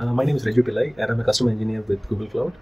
Uh, my name is Reju Pillai and I'm a customer engineer with Google Cloud.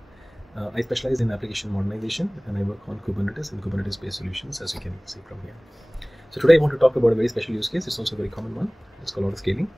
Uh, I specialize in application modernization and I work on Kubernetes and Kubernetes based solutions as you can see from here. So today I want to talk about a very special use case. It's also a very common one. It's called auto scaling.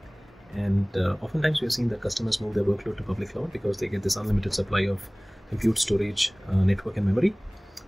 And uh, oftentimes we have seen that customers move their workload to public cloud because they get this unlimited supply of compute, storage, uh, network, and memory.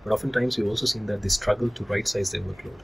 But oftentimes we've also seen that they struggle to right size their workload.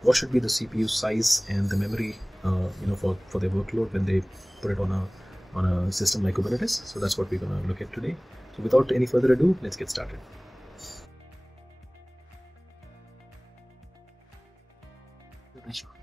What should be the CPU size and the memory, uh, you know, for, for their workload when they put it on a on a system like Kubernetes? So that's what we're going to look at today. So without any further ado, let's get started.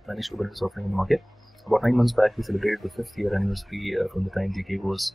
Managed Kubernetes offering in the market. About nine months back, we celebrated the fifth year anniversary uh, from the time GKE was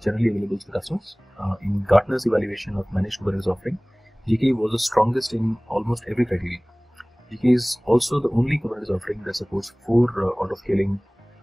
generally available to the customers. Uh, in Gartner's evaluation of managed Kubernetes offering, GKE was the strongest in almost every criteria. GKE is also the only Kubernetes offering that supports four uh, auto-scaling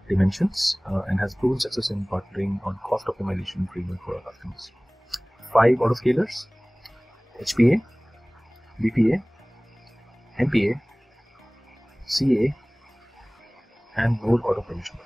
dimensions uh, and has proven success in partnering on cost optimization framework for our customers. Five autoscalers, HPA, VPA, MPA, CA, and node auto provisioner.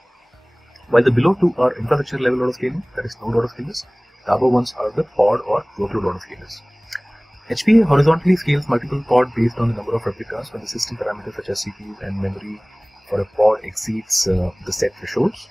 While the below two are infrastructure level autoscaling, that is node autoscalers, the above ones are the pod or workload autoscalers. HPA horizontally scales multiple pod based on the number of replicas when the system parameters such as CPU and memory for a pod exceeds uh, the set thresholds.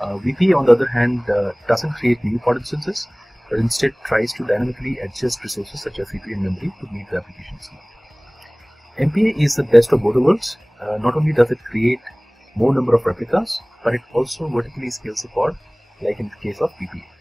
Uh, VPA, on the other hand, uh, doesn't create new pod instances, but instead tries to dynamically adjust resources such as CPU and memory to meet the application's need. MPA is the best of both worlds. Uh, not only does it create more number of replicas, but it also vertically scales the pod, like in the case of VPA.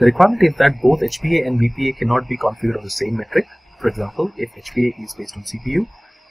The requirement is that both HPA and VPA cannot be configured on the same metric. For example, if HPA is based on CPU,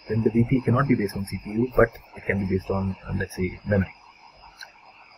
then the VPA cannot be based on CPU, but it can be based on, uh, let's say, memory.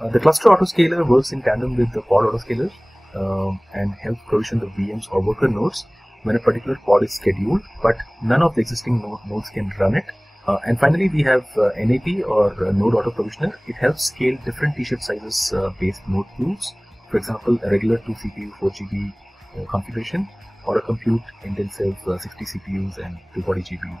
Uh, the cluster autoscaler works in tandem with the pod autoscaler uh, and helps provision the VMs or worker nodes when a particular pod is scheduled, but none of the existing node nodes can run it. Uh, and finally, we have uh, NAP or uh, Node Auto Provisioner. It helps scale different t-shirt sizes based node pools. For example, a regular 2 CPU, 4 GB configuration, or a compute intensive 60 CPUs and 240 GPU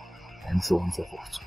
and so on and so forth.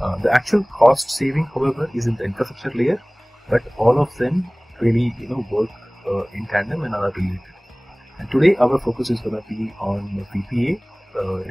Uh, the actual cost saving, however, is in the infrastructure layer, but all of them really, you know, work uh, in tandem and are related. And today, our focus is going to be on VPA. Uh,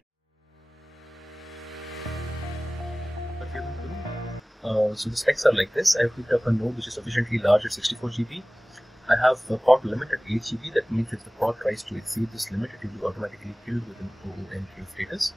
uh, so the specs are like this. I have picked up a node which is sufficiently large at 64 GB. I have a pod limit at 8 GB. That means if the pod tries to exceed this limit, it will be automatically killed with an OOMKilled status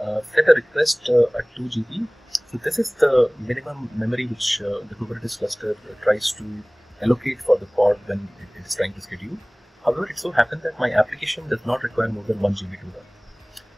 uh, set a request uh, at 2 GB. So this is the minimum memory which uh, the Kubernetes cluster tries to allocate for the pod when it is trying to schedule. However, it so happens that my application does not require more than 1 GB to run.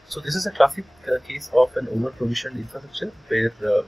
So this is a classic uh, case of an over-provisioned infrastructure where uh,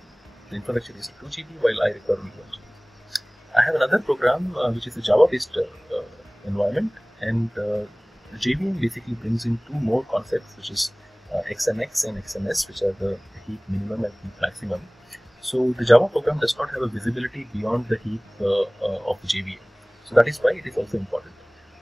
the infrastructure is 2 GB while I require only 1 GB. I have another program uh, which is a Java-based environment and JVM basically brings in two more concepts which is uh, XMX and XMS, which are the heap minimum and heap maximum. So the Java program does not have a visibility beyond the heap uh, uh, of the JVM. So that is why it is also important.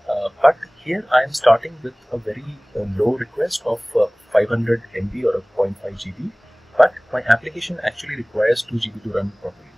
Uh, but here I am starting with a very uh, low request of uh, 500 MB or a 0.5 GB, but my application actually requires 2 GB to run properly.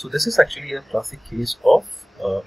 So this is actually a classic case of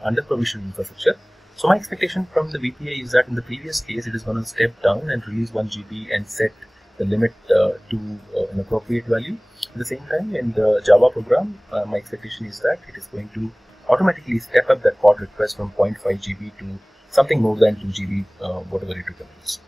under provisioned infrastructure so my expectation from the VPA is that in the previous case, it is going to step down and release 1 GB and set the limit uh, to uh, an appropriate value. At the same time, in the Java program, uh, my expectation is that it is going to automatically step up that pod request from 0.5 GB to something more than 2 GB, uh, whatever it recommends.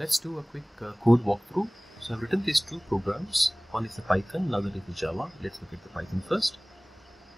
Let's do a quick uh, code walkthrough. So I've written these two programs. One is the Python, another is the Java. Let's look at the Python first.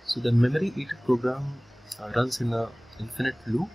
So the memory eater program uh, runs in an infinite loop.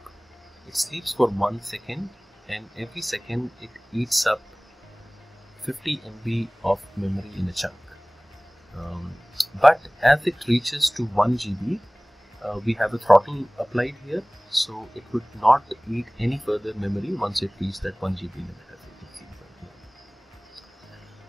It sleeps for one second and every second it eats up 50 MB of memory in a chunk. Um, but as it reaches to 1 GB, uh, we have a throttle applied here, so it would not eat any further memory once it reaches that 1 GB limit.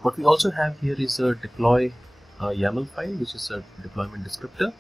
What we also have here is a deploy uh, YAML file, which is a deployment descriptor.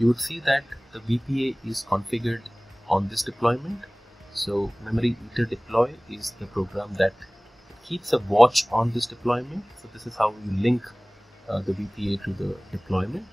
You would see that the VPA is configured on this deployment. So memory eater deploy is the program that keeps a watch on this deployment. So this is how you link uh, the VPA to the deployment.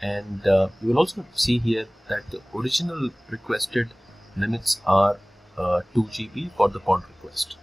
And uh, you will also see here that the original requested limits are uh, 2 GB for the pod request.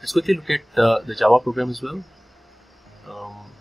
Let's quickly look at uh, the Java program as well. Um,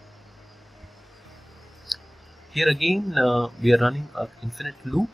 here again, uh, we are running an infinite loop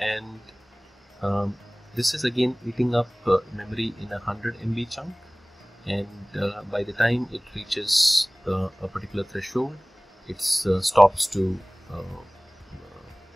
and um, this is again eating up uh, memory in a 100 MB chunk and uh, by the time it reaches uh, a particular threshold it uh, stops to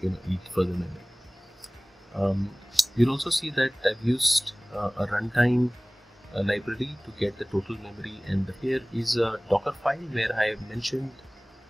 you know eat further memory um, you'll also see that I've used a runtime library to get the total memory. And here is a docker file where I have mentioned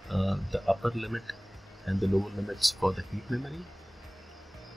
the upper limit and the lower limits for the heap memory.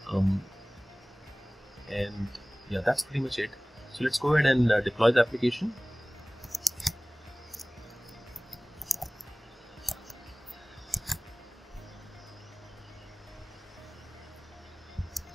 Um, and yeah that's pretty much it. So let's go ahead and uh, deploy the application.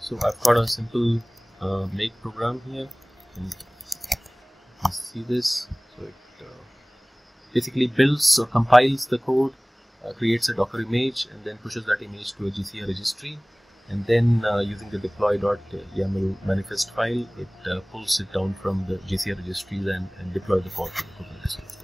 So I've got a simple uh, make program here. And you see this so it uh, basically builds or compiles the code uh, creates a docker image and then pushes that image to a GCR registry and then uh, using the deploy.yaml manifest file it uh, pulls it down from the GCR registries and, and deploy the pod to the Kubernetes.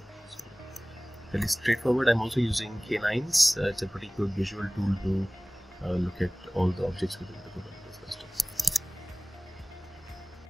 Fairly straightforward. I'm also using K9s. Uh, it's a pretty good visual tool to uh, look at all the objects within the Kubernetes cluster.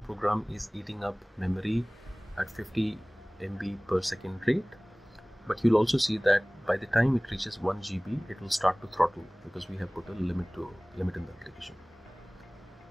Program is eating up memory at 50 MB per second rate but you'll also see that by the time it reaches 1 GB it will start to throttle because we have put a limit to limit in the application.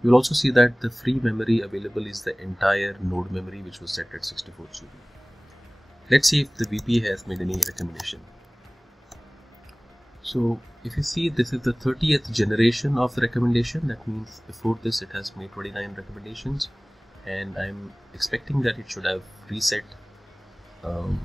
You'll also see that the free memory available is the entire node memory which was set at 64 GB. Let's see if the VPA has made any recommendation. So if you see this is the 30th generation of the recommendation that means before this it has made 29 recommendations and I'm expecting that it should have reset um,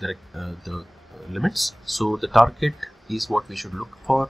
the, uh, the uh, limits. So the target is what we should look for.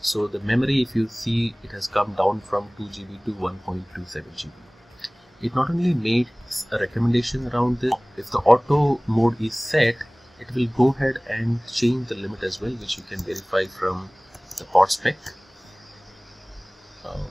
So the memory if you see it has come down from 2 GB to 1.27 GB it not only made a recommendation around this if the auto mode is set it will go ahead and change the limit as well which you can verify from the pod spec. Um,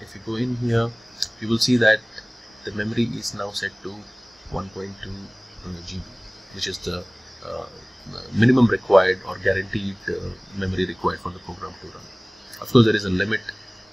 if you go in here you will see that the memory is now set to 1.2 GB, which is the uh, minimum required or guaranteed uh, memory required for the program to run. Of course, there is a limit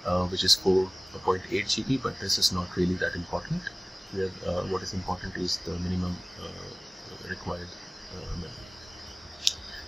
uh, which is 4.8 GB, but this is not really that important. Where, what is important is the minimum required memory.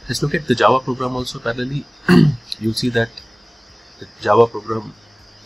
Let's look at the Java program also parallelly. You'll see that the Java program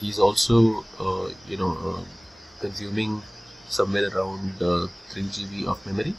is also, uh, you know, uh, consuming somewhere around uh, 3 GB of memory.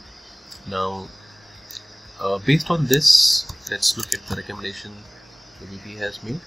Now uh, based on this let's look at the recommendation the VPA has made.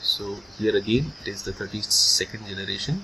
So here again it is the 32nd generation.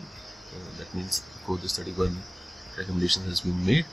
Uh, that means before this 31 recommendation has been made.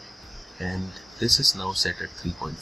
And this is now set at 3.7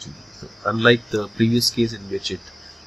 GB. So unlike the previous case in which it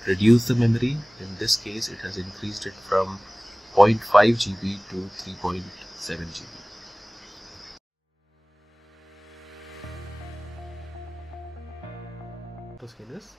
reduced the memory, in this case it has increased it from 0.5 GB to 3.7 GB. autoscalers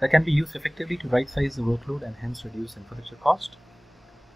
that can be used effectively to right size the workload and hence reduce infrastructure cost.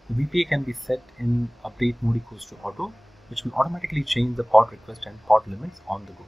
The VPA can be set in update mode equals to auto, which will automatically change the pod request and pod limits on the go.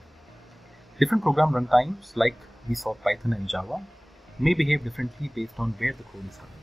Different program runtimes, like we saw Python and Java, may behave differently based on where the code is running.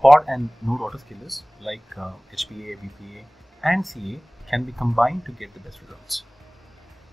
Pod and node autoscalers, like uh, HPA, VPA, and CA, can be combined to get the best results.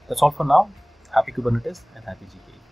That's all for now. Happy Kubernetes and happy GKE.